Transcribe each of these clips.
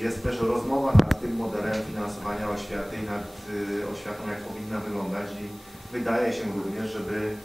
jest też rozmowa nad tym modelem finansowania oświaty i nad y, oświatą, jak powinna wyglądać i wydaje się również, żeby mm,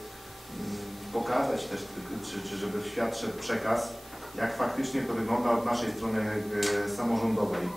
pokazać też, czy, czy żeby w świat szedł przekaz, jak faktycznie to wygląda od naszej strony y, samorządowej.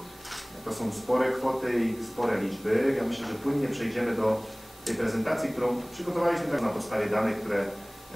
To są spore kwoty i spore liczby. Ja myślę, że płynnie przejdziemy do tej prezentacji, którą przygotowaliśmy tak na podstawie danych, które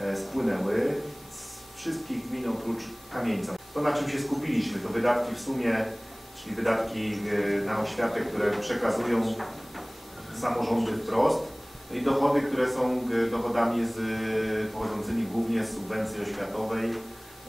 e, spłynęły z wszystkich gmin oprócz Kamieńca. To na czym się skupiliśmy, to wydatki w sumie, czyli wydatki e, na oświatę, które przekazują samorządy wprost no i dochody, które są e, dochodami z, pochodzącymi głównie z subwencji oświatowej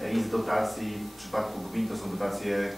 e, i z dotacji, w przypadku gmin to są dotacje e,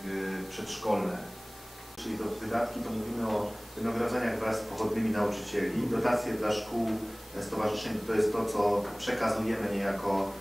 przedszkolne. Czyli to wydatki to mówimy o wynagrodzeniach wraz z pochodnymi nauczycieli, dotacje dla szkół, e, stowarzyszeń to jest to, co przekazujemy niejako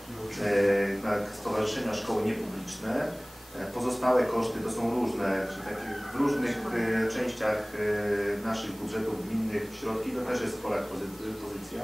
e, na stowarzyszenia szkoły niepubliczne. E, Pozostałe koszty to są różne, takie w różnych e, częściach e, naszych budżetów gminnych środki, to też jest spora pozy- pozycja.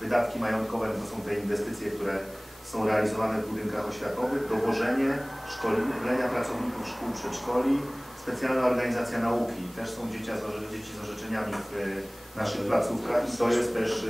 Wydatki majątkowe to są te inwestycje, które są realizowane w budynkach oświatowych, dowożenie, szkolenia pracowników szkół, przedszkoli, specjalna organizacja nauki. Też są dzieci, z- dzieci z orzeczeniami w naszych placówkach i to jest też,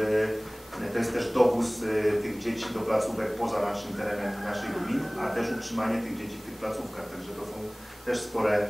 to jest też dowóz e, tych dzieci do placówek poza naszym terenem naszych gmin, a też utrzymanie tych dzieci w tych placówkach. Także to są też spore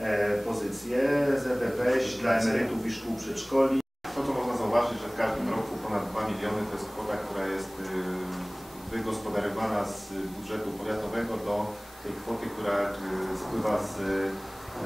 e, pozycje. ZDP dla emerytów i szkół przedszkoli. To, co można zauważyć, że w każdym roku ponad 2 miliony to jest kwota, która jest y, wygospodarowana z budżetu powiatowego do tej kwoty, która y, spływa z,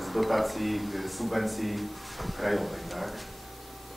z dotacji y, subwencji krajowej.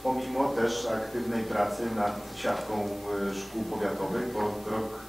Pomimo też aktywnej pracy nad siatką y, szkół powiatowych, bo rok,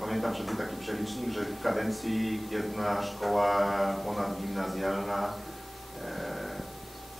pamiętam, że był taki przelicznik, że w kadencji jedna szkoła ponadgimnazjalna e,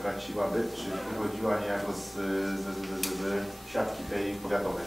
traciłaby, czy wychodziła niejako z, z, z, z siatki tej powiatowej.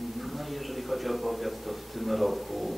No i jeżeli chodzi o powiat, to w tym roku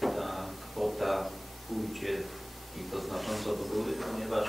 ta kwota pójdzie i to znacząco do góry, ponieważ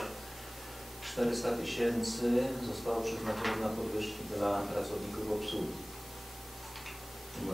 400 tysięcy zostało przeznaczone na podwyżki dla pracowników obsługi.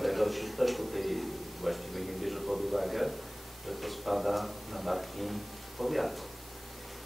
Tego się też tutaj właściwie nie bierze pod uwagę, że to spada na barki powiatu.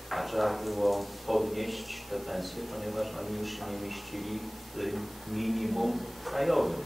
A trzeba było podnieść te pensje, ponieważ oni już się nie mieścili w tym minimum krajowym.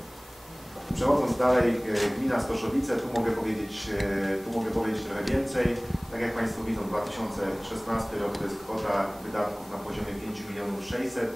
Przechodząc dalej, e, gmina Stoszowice, tu mogę powiedzieć, e, tu mogę powiedzieć trochę więcej. Tak jak Państwo widzą, 2016 rok to jest kwota wydatków na poziomie 5 milionów 600.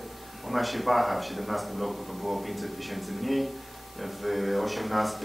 Ona się waha, w 2017 roku to było 500 tysięcy mniej, w 2018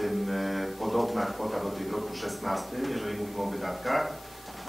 podobna kwota do tych roku 16, jeżeli mówimy o wydatkach.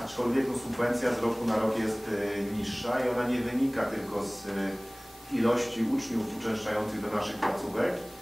Aczkolwiek no, subwencja z roku na rok jest e, niższa i ona nie wynika tylko z e, ilości uczniów uczęszczających do naszych placówek, E,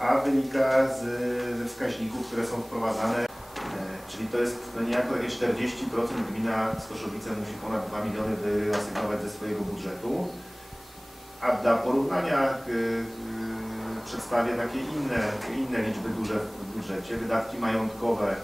a wynika z, ze wskaźników, które są wprowadzane, e, czyli to jest no niejako jakieś 40% gmina Stoszowice musi ponad 2 miliony wyasygnować ze swojego budżetu, a dla porównania e, e, przedstawię takie inne, inne liczby duże w budżecie, wydatki majątkowe,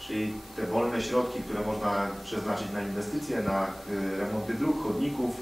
czyli te wolne środki, które można przeznaczyć na inwestycje, na e, remonty dróg, chodników,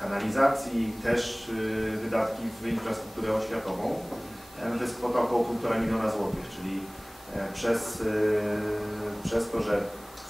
kanalizacji, też e, wydatki w infrastrukturę oświatową. E, To jest kwota około 1,5 miliona złotych, czyli e, przez, e, przez to, że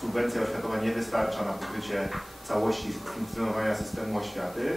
subwencja oświatowa nie wystarcza na pokrycie całości funkcjonowania systemu oświaty,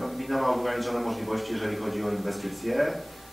no, gmina ma ograniczone możliwości, jeżeli chodzi o inwestycje.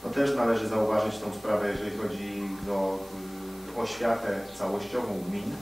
No też należy zauważyć tą sprawę, jeżeli chodzi o oświatę całościową gmin,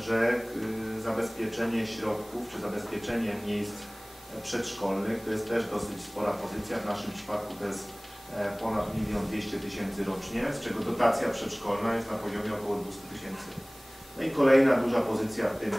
że zabezpieczenie środków czy zabezpieczenie miejsc przedszkolnych to jest też dosyć spora pozycja. W naszym przypadku to jest ponad 1 200 tysięcy rocznie, z czego dotacja przedszkolna jest na poziomie około 200 tysięcy. No i kolejna duża pozycja w tym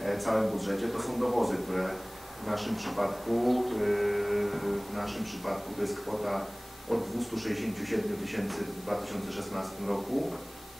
e, całym budżecie to są dowozy, które w naszym przypadku, yy, w naszym przypadku to jest kwota od 267 tysięcy w 2016 roku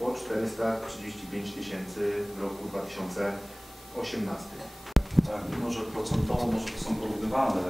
po 435 tysięcy w roku 2018. Tak, mimo że procentowo może to są porównywalne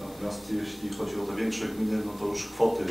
natomiast jeśli chodzi o te większe gminy, no to już kwoty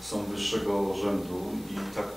są wyższego rzędu i tak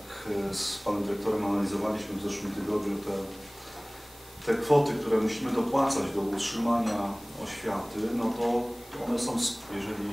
e, z panem dyrektorem analizowaliśmy w zeszłym tygodniu te, te kwoty, które musimy dopłacać do utrzymania oświaty, no to one są, jeżeli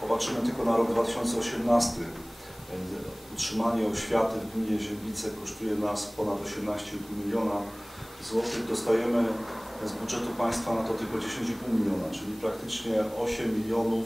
popatrzymy tylko na rok 2018, e, utrzymanie oświaty w gminie Zielnice kosztuje nas ponad 18,5 miliona złotych. Dostajemy z budżetu państwa na to tylko 10,5 miliona, czyli praktycznie 8 milionów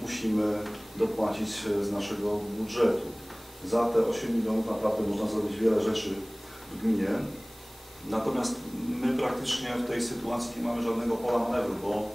musimy dopłacić e, z naszego budżetu. Za te 8 milionów naprawdę można zrobić wiele rzeczy w gminie. Natomiast my praktycznie w tej sytuacji nie mamy żadnego pola manewru, bo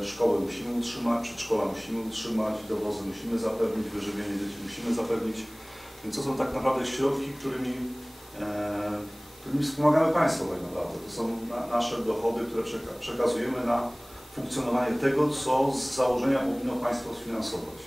e, szkoły musimy utrzymać, przedszkola musimy utrzymać, dowozy musimy zapewnić, wyżywienie dzieci musimy zapewnić. Więc to są tak naprawdę środki, którymi, e, którymi wspomagamy państwo tak naprawdę. To są na, nasze dochody, które przeka przekazujemy na funkcjonowanie tego, co z założenia powinno państwo sfinansować.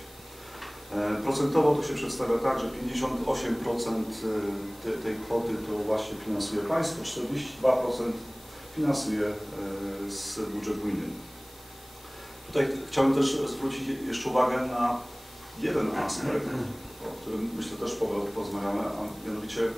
E, Procentowo to się przedstawia tak, że 58% te- tej kwoty to właśnie finansuje państwo, 42% finansuje e, z budżetu gminy. Tutaj chciałbym też zwrócić jeszcze uwagę na jeden aspekt, o którym myślę też po- porozmawiamy, a mianowicie e,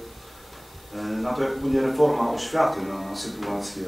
na to, jak wpłynie reforma oświaty na, sytuację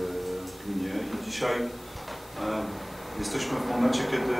w gminie. I dzisiaj e, jesteśmy w momencie, kiedy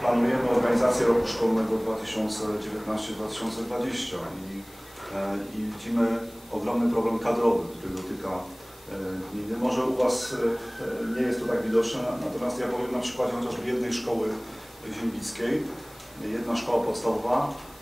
planujemy organizację roku szkolnego 2019-2020 i, e, i widzimy ogromny problem kadrowy, który dotyka e, gminy. Może u Was e, nie jest to tak widoczne, natomiast ja powiem na przykładzie chociażby jednej szkoły ziembickiej, jedna szkoła podstawowa e,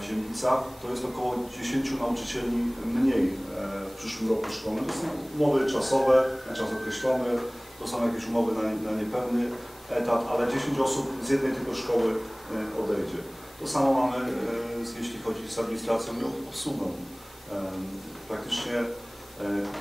w Ziembicach, to jest około 10 nauczycieli mniej e, w przyszłym roku szkolnym. To są umowy czasowe, na czas określony, to są jakieś umowy na, na niepełny etat, ale 10 osób z jednej tylko szkoły e, odejdzie. To samo mamy, e, jeśli chodzi z administracją i obsługą. E, Praktycznie e,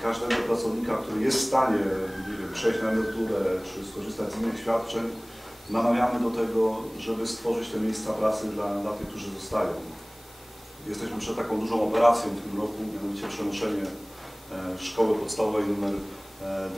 każdego pracownika, który jest w stanie przejść na emeryturę czy skorzystać z innych świadczeń, namawiamy do tego, żeby stworzyć te miejsca pracy dla, dla tych, którzy zostają. Jesteśmy przed taką dużą operacją w tym roku, mianowicie przenoszenie e, szkoły podstawowej numer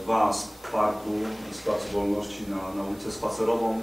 2 z parku, z Placu Wolności na, na ulicę Spacerową.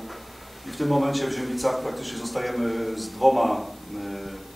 I w tym momencie w Ziemnicach praktycznie zostajemy z dwoma e,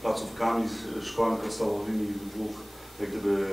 placówkami, z szkołami podstawowymi w dwóch, jak gdyby,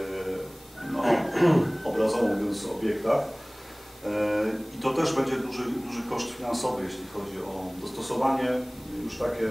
no, obrazowo mówiąc, obiektach. E, I to też będzie duży, duży koszt finansowy, jeśli chodzi o dostosowanie już takie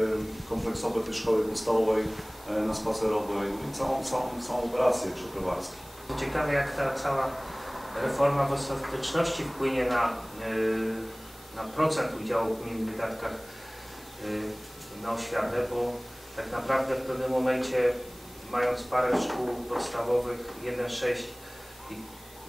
kompleksowe tej szkoły podstawowej e, na spacerowej i całą, całą, całą operację przeprowadzki. Ciekawe jak ta cała reforma w ostateczności wpłynie na, yy, na procent udziału gmin w wydatkach na oświatę, bo tak naprawdę w pewnym momencie mając parę szkół podstawowych, 1-6 i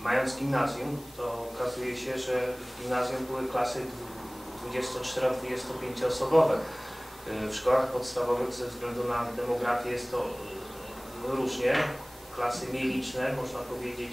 mając gimnazjum, to okazuje się, że w gimnazjum były klasy 24-25 osobowe. Yy, W szkołach podstawowych ze względu na demografię jest to yy, różnie. Klasy mniej liczne, można powiedzieć,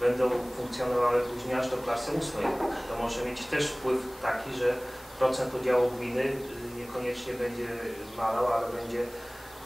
będą funkcjonowały później aż do klasy ósmej. To może mieć też wpływ taki, że procent udziału gminy y, niekoniecznie będzie malał, ale będzie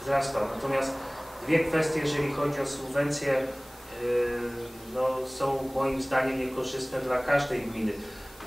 wzrastał. Natomiast dwie kwestie, jeżeli chodzi o subwencje, y, no, są moim zdaniem niekorzystne dla każdej gminy,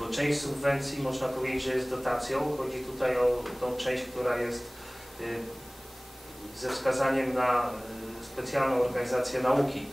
bo część subwencji można powiedzieć, że jest dotacją. Chodzi tutaj o tą część, która jest y, ze wskazaniem na y, specjalną organizację nauki.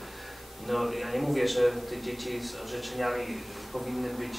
No, ja nie mówię, że te dzieci z orzeczeniami powinny być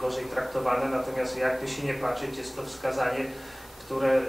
gorzej traktowane, natomiast jakby się nie patrzeć, jest to wskazanie, które y,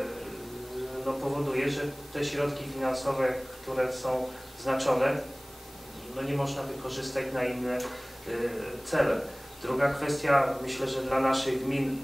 no, powoduje, że te środki finansowe, które są znaczone, no, nie można wykorzystać na inne y, cele. Druga kwestia, myślę, że dla naszych gmin,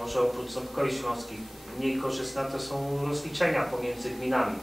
może oprócz Ząbkowi Śląskich, mniej korzystna to są rozliczenia pomiędzy gminami.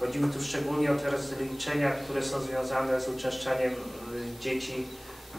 Chodzi mi tu szczególnie o te rozliczenia, które są związane z uczęszczaniem y, dzieci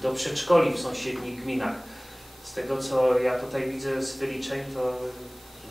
do przedszkoli w sąsiednich gminach. Z tego co ja tutaj widzę z wyliczeń, to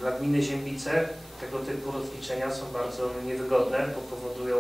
dla gminy Ziembice tego typu rozliczenia są bardzo niewygodne, bo powodują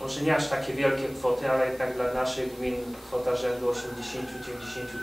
może nie aż takie wielkie kwoty, ale jednak dla naszych gmin kwota rzędu 80-90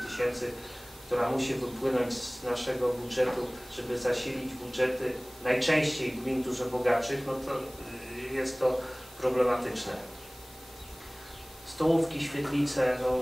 tysięcy, która musi wypłynąć z naszego budżetu, żeby zasilić budżety najczęściej gmin dużo bogatszych, no to y, jest to problematyczne. Stołówki, świetlice, no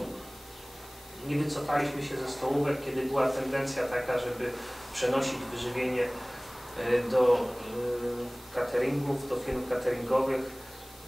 nie wycofaliśmy się ze stołówek, kiedy była tendencja taka, żeby przenosić wyżywienie y, do y, cateringów, do firm cateringowych.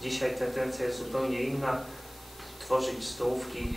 Dzisiaj tendencja jest zupełnie inna. Tworzyć stołówki.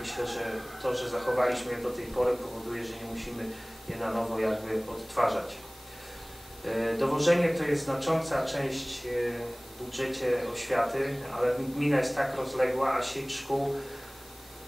Myślę, że to, że zachowaliśmy je do tej pory powoduje, że nie musimy je na nowo jakby odtwarzać. Y, Dowożenie to jest znacząca część y, w budżecie oświaty, ale gmina jest tak rozległa, a sieć szkół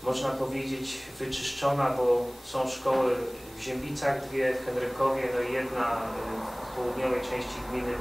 można powiedzieć, wyczyszczona, bo są szkoły w Ziębicach, dwie w Henrykowie, no i jedna y, w południowej części gminy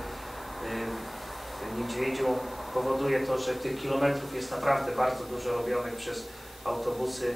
w Niedźwiedziu. Powoduje to, że tych kilometrów jest naprawdę bardzo dużo robionych przez autobusy.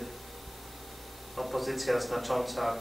No, pozycja znacząca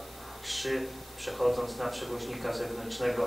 3, przechodząc na przewoźnika zewnętrznego,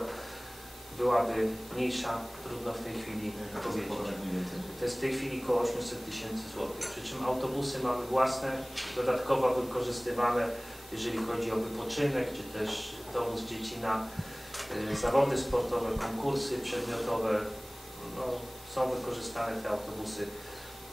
byłaby mniejsza, trudno w tej chwili powiedzieć. To jest w tej chwili około 800 tysięcy złotych. Przy czym autobusy mamy własne, dodatkowo wykorzystywane, jeżeli chodzi o wypoczynek, czy też dowóz dzieci na y, zawody sportowe, konkursy przedmiotowe. No, są wykorzystane te autobusy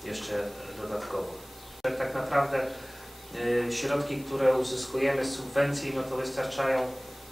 jeszcze dodatkowo. Tak naprawdę y, środki, które uzyskujemy z subwencji, no to wystarczają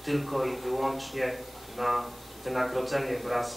tylko i wyłącznie na wynagrodzenie wraz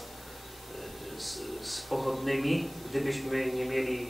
y, z, z pochodnymi, gdybyśmy nie mieli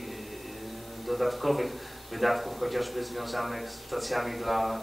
y, dodatkowych wydatków, chociażby związanych z stacjami dla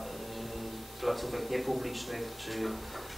placówek niepublicznych czy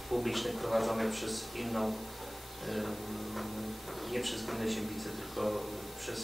publicznych prowadzonych przez inną, nie przez gminę Siembice, tylko przez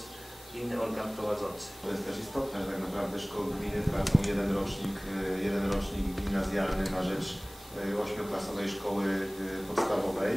inny organ prowadzący. To jest też istotne, że tak naprawdę szkoły gminy tracą jeden rocznik, y, jeden rocznik gimnazjalny na rzecz y, ośmioklasowej szkoły y, podstawowej,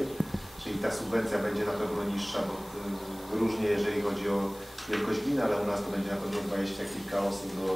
czyli ta subwencja będzie na pewno niższa, bo różnie jeżeli chodzi o wielkość gminy, ale u nas to będzie na pewno 20 kilka osób do,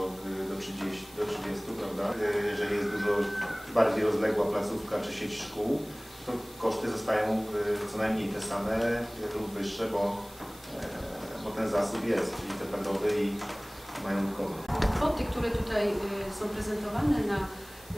do 30, do 30 prawda? Jeżeli jest dużo bardziej rozległa placówka czy sieć szkół, to koszty zostają y, co najmniej te same y, lub wyższe, bo e, bo ten zasób jest, czyli te pedowy i majątkowy. Kwoty, które tutaj y, są prezentowane na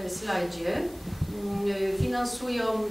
y, slajdzie, y, finansują mm,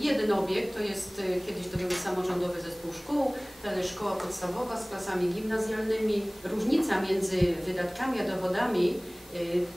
jeden obiekt, to jest kiedyś to był samorządowy zespół szkół, teraz szkoła podstawowa z klasami gimnazjalnymi. Różnica między wydatkami a dochodami,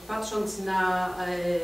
patrząc na y,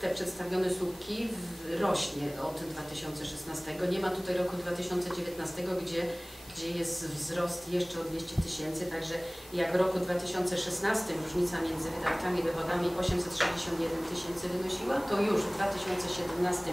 te przedstawione słupki, rośnie od 2016. Nie ma tutaj roku 2019, gdzie gdzie jest wzrost jeszcze o 200 tysięcy, także jak w roku 2016 różnica między wydatkami i dochodami 861 tysięcy wynosiła, to już w 2017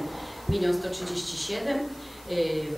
milion 137, yy, w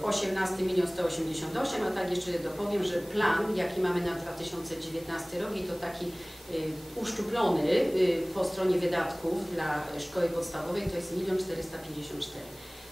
18 milion 188, a tak jeszcze dopowiem, że plan, jaki mamy na 2019 rok i to taki yy, uszczuplony yy, po stronie wydatków dla szkoły podstawowej, to jest milion 454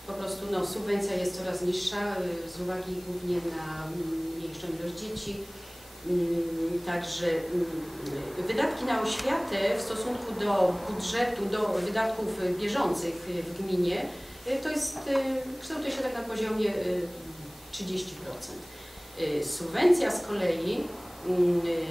po prostu no, subwencja jest coraz niższa y, z uwagi głównie na mm, mniejszą ilość dzieci. Mm, Także mm, wydatki na oświatę w stosunku do budżetu, do wydatków y, bieżących y, w gminie, y, to jest, y, kształtuje się tak na poziomie y, 30%. Y, Subwencja z kolei mm, y,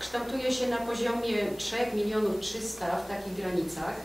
kształtuje się na poziomie 3 milionów 300 w takich granicach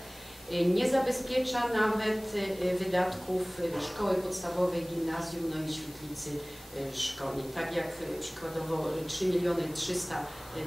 y, nie zabezpiecza nawet y, wydatków y, szkoły podstawowej, gimnazjum, no i świetlicy y, szkolnej. Tak jak y, przykładowo y, 3 miliony 300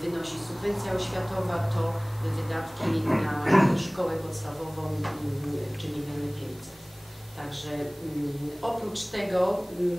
wynosi subwencja oświatowa, to wydatki na szkołę podstawową y, 3 miliony 500. Także mm, oprócz tego mm,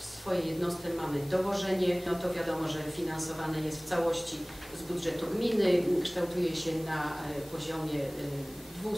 w swojej jednostce mamy dowożenie, no to wiadomo, że finansowane jest w całości z budżetu gminy, kształtuje się na e, poziomie e, 200-210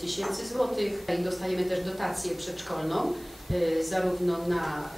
tysięcy złotych. I dostajemy też dotację przedszkolną, e, zarówno na e,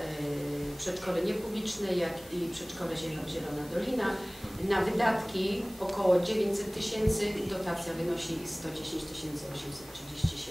przedszkole niepubliczne, jak i przedszkole Zielona Dolina. Na wydatki około 900 tysięcy, dotacja wynosi 110 837.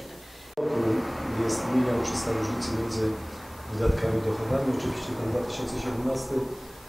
Jest milion 300 różnicy między wydatkami dochodami. Oczywiście ten 2017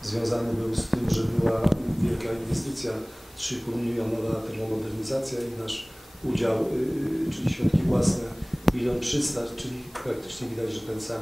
związany był z tym, że była wielka inwestycja 3,5 miliona na termomodernizację i nasz udział, yy, czyli środki własne, milion 300, czyli praktycznie widać, że ten sam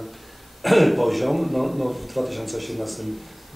poziom. No, no w 2018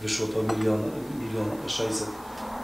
wyszło to milion, milion 600.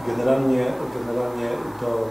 Generalnie, generalnie do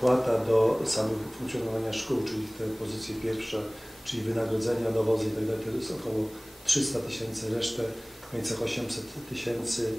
płata do samych funkcjonowania szkół, czyli te pozycje pierwsze, czyli wynagrodzenia, dowozy i tak to jest około 300 tysięcy, resztę w granicach 800 tysięcy,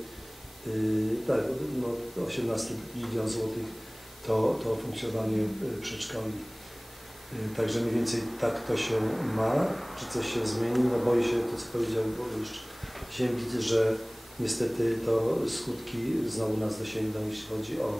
yy, tak, no 18 milion złotych to, to funkcjonowanie yy, przedszkoli. Yy, Także mniej więcej tak to się ma. Czy coś się zmieni? No boję się, to co powiedział burmistrz Ziembic, że niestety to skutki znowu nas dosięgną, jeśli chodzi o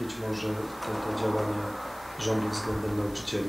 być może te, te działania rządu względem nauczycieli.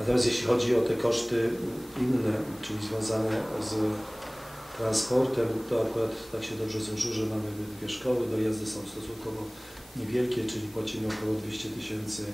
Natomiast jeśli chodzi o te koszty inne, czyli związane z transportem. To akurat tak się dobrze złożyło, że mamy dwie szkoły, dojazdy są stosunkowo niewielkie, czyli płacimy około 200 tysięcy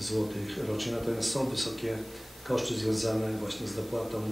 złotych rocznie. Natomiast są wysokie koszty związane właśnie z dopłatą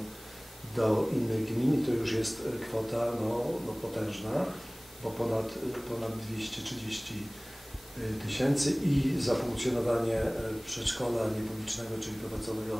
do innych gmin. To już jest kwota no, no potężna, bo ponad, ponad 230 tysięcy i za funkcjonowanie e, przedszkola niepublicznego, czyli prowadzonego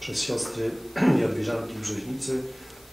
przez siostry Jadwiżanki w Brzeźnicy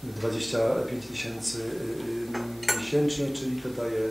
25 tysięcy y, y, miesięcznie, czyli to daje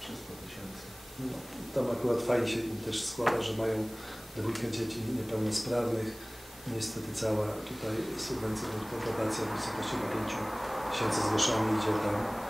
300 tysięcy. no, tam akurat fajnie się im też składa, że mają dwójkę dzieci niepełnosprawnych. Niestety cała tutaj subwencja, dotacja w wysokości 5 tysięcy zgłoszony idzie tam.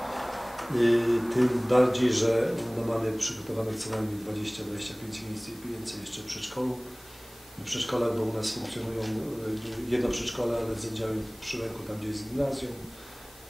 Y, Tym bardziej, że no, mamy przygotowanych co najmniej 20-25 miejsc i więcej jeszcze przedszkolu. Przedszkolach, bo u nas funkcjonują y, jedno przedszkole, ale z oddziałem przy ręku, tam gdzie jest gimnazjum.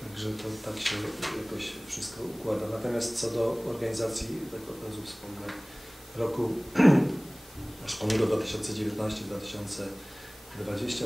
Także to tak się jakoś wszystko układa. Natomiast co do organizacji, tak od razu wspomnę, roku szkolnego 2019-2020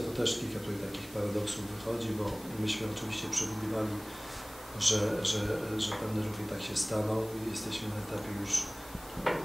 to też kilka tutaj takich paradoksów wychodzi, bo myśmy oczywiście przewidywali, że, że, że pewne ruchy tak się staną. Jesteśmy na etapie już,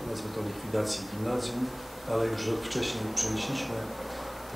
nazwę to likwidacji gimnazjum, ale już wcześniej przenieśliśmy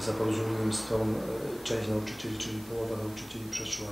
za porozumieniem stron e, część nauczycieli, czyli połowa nauczycieli przeszła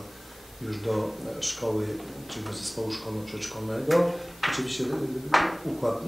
już do e, szkoły, czyli do zespołu szkolno-przedszkolnego. Oczywiście e, układ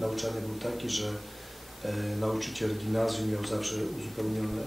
nauczania był taki, że nauczyciel gimnazjum miał zawsze uzupełnione,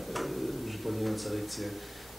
uzupełniające lekcje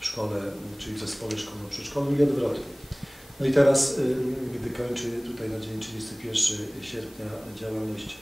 w szkole, czyli w zespole szkolno-przedszkolnym i odwrotnie. No i teraz, y, gdy kończy tutaj na dzień 31 sierpnia działalność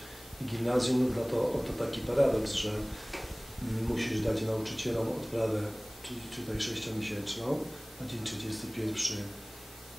gimnazjum, no to oto taki paradoks, że mm, musisz dać nauczycielom odprawę, czyli tutaj sześciomiesięczną, na dzień 31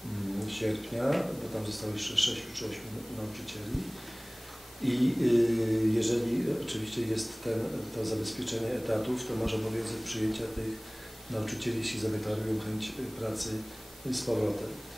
mm, sierpnia, bo tam zostało jeszcze 6 czy 8 nauczycieli. I y, jeżeli oczywiście jest ten, to zabezpieczenie etatów, to masz obowiązek przyjęcia tych nauczycieli, jeśli zadeklarują chęć y, pracy z powrotem.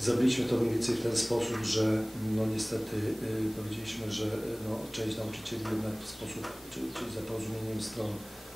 Zrobiliśmy to mniej więcej w ten sposób, że no niestety y, powiedzieliśmy, że no, część nauczycieli jednak w sposób, czyli, za porozumieniem stron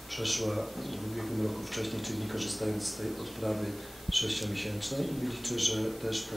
przeszła w ubiegłym roku wcześniej, czyli nie korzystając z tej odprawy sześciomiesięcznej i liczę, że też te,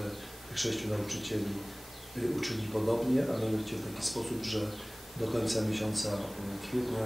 tych sześciu nauczycieli y, uczyli podobnie, a mianowicie w taki sposób, że do końca miesiąca y, kwietnia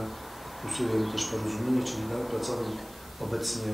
usujemy też porozumienie, czyli nauk pracownik obecnie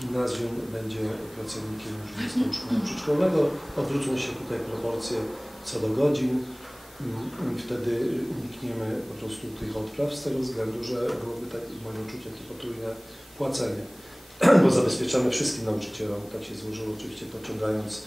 gimnazjum będzie pracownikiem już zespołu szkolnego przedszkolnego. Odwrócą się tutaj proporcje co do godzin i wtedy unikniemy po prostu tych odpraw z tego względu, że byłoby tak, w moim odczuciu, takie potrójne płacenie. Bo zabezpieczamy wszystkim nauczycielom, tak się złożyło oczywiście pociągając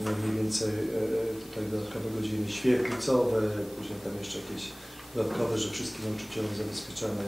no, mniej więcej e, e, tutaj dodatkowe godziny świetlicowe, później tam jeszcze jakieś dodatkowe, że wszystkim nauczycielom zabezpieczamy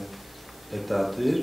etaty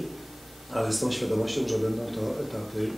ale z tą świadomością, że będą to etaty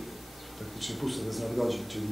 praktycznie puste, bez nadgodzin, czyli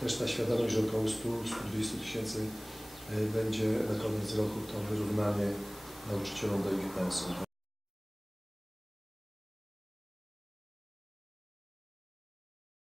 też ta świadomość, że około 100-120 tysięcy y, będzie na koniec roku to wyrównanie nauczycielom do ich pensum.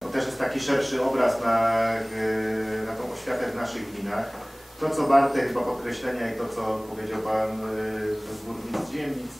To też jest taki szerszy obraz na, y, na tą oświatę w naszych gminach. To, co warte chyba podkreślenia i to, co powiedział Pan y, z Burmistrz Ziemnic,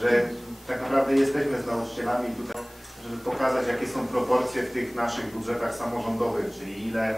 że tak naprawdę jesteśmy z nauczycielami tutaj, żeby pokazać, jakie są proporcje w tych naszych budżetach samorządowych, czyli ile,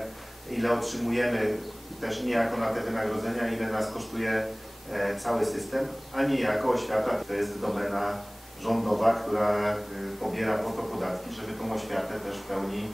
ile otrzymujemy też niejako na te wynagrodzenia, ile nas kosztuje e, cały system, a niejako oświata to jest domena rządowa, która y, pobiera po to podatki, żeby tą oświatę też w pełni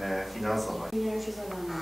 e, finansować. Zmieniają się zadania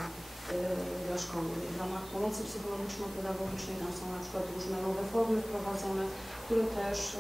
dla szkoły. W ramach pomocy psychologiczno-pedagogicznej tam są na przykład różne nowe formy wprowadzone, które też y,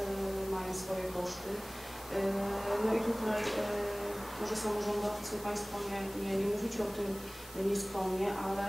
mają swoje koszty. Y, No i tutaj może samorządowcy, Państwo nie, nie, nie mówicie o tym nieskromnie, ale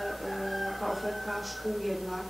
ta oferta szkół jednak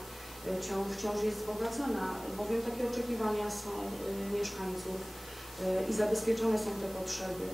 wciąż, wciąż jest wzbogacana, bowiem takie oczekiwania są mieszkańców i zabezpieczone są te potrzeby.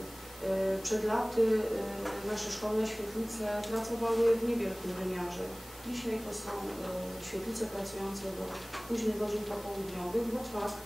Y, Przed laty y, nasze szkolne świetlice pracowały w niewielkim wymiarze. Dzisiaj to są y, świetlice pracujące do późnych godzin popołudniowych, bo fakt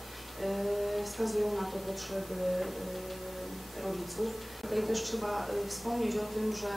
wskazują na to potrzeby rodziców. Tutaj też trzeba wspomnieć o tym, że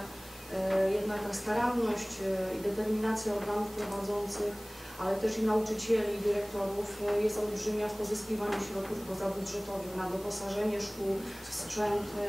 jednak ta staranność i determinacja organów prowadzących ale też i nauczycieli, i dyrektorów e, jest olbrzymia w pozyskiwaniu środków pozabudżetowych na doposażenie szkół, w sprzęty,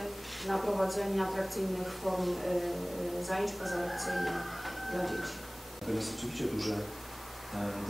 na prowadzenie atrakcyjnych form e, e, zajęć pozalekcyjnych dla dzieci. Natomiast oczywiście duże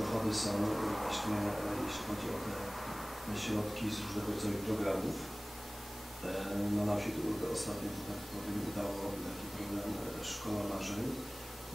dochody są właśnie, jeśli chodzi o te środki z różnego rodzaju programów. No nam się tu ostatnio, tak powiem, udało taki program Szkoła Marzeń,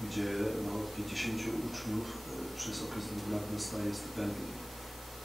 gdzie no, 50 uczniów e, przez okres dwóch lat dostaje stypendium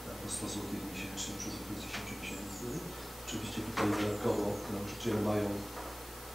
na po 100 zł miesięcznie przez okres 10 miesięcy. Oczywiście tutaj dodatkowo nauczyciele mają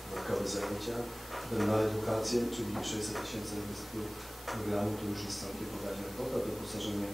dodatkowe zajęcia, na edukację, czyli 600 tysięcy tego programu to już jest całkiem poważna kwota, doposażenie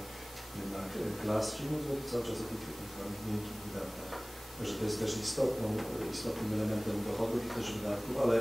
jednak e, klas, czyli mówię cały czas o tych tak miękkich wydatkach. Że to jest też istotną, istotnym elementem dochodów i też wydatków, ale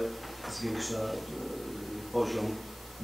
zwiększa e, poziom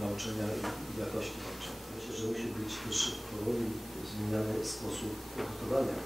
nauczania i jakości nauczania. Myślę, że musi być też powoli zmieniany sposób przygotowania,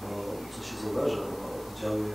bo co się zauważa, bo oddziały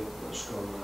szkolne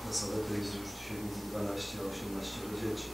klasowe to jest już dzisiaj między 12 a 18 dzieci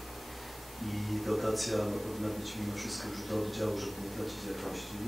i dotacja no, powinna być mimo wszystko już do oddziału, żeby nie tracić jakości,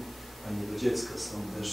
a nie do dziecka. Stąd też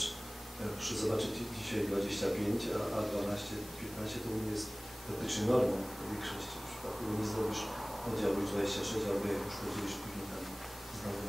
e, proszę zobaczyć dzisiaj 25, a, a 12, 15 to u mnie jest praktycznie normą w większości przypadków. Nie zrobisz oddziału już 26, albo jak już podzielisz tam znowu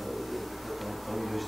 tą,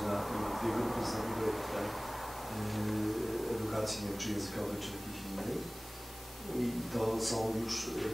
na, dwie grupy, znowu do yy, edukacji, nie czy językowej, czy jakiejś innej. I to są już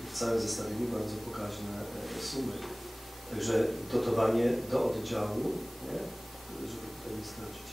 w całym zestawieniu bardzo pokaźne e, sumy. Także dotowanie do oddziału, nie? żeby tutaj nie stracić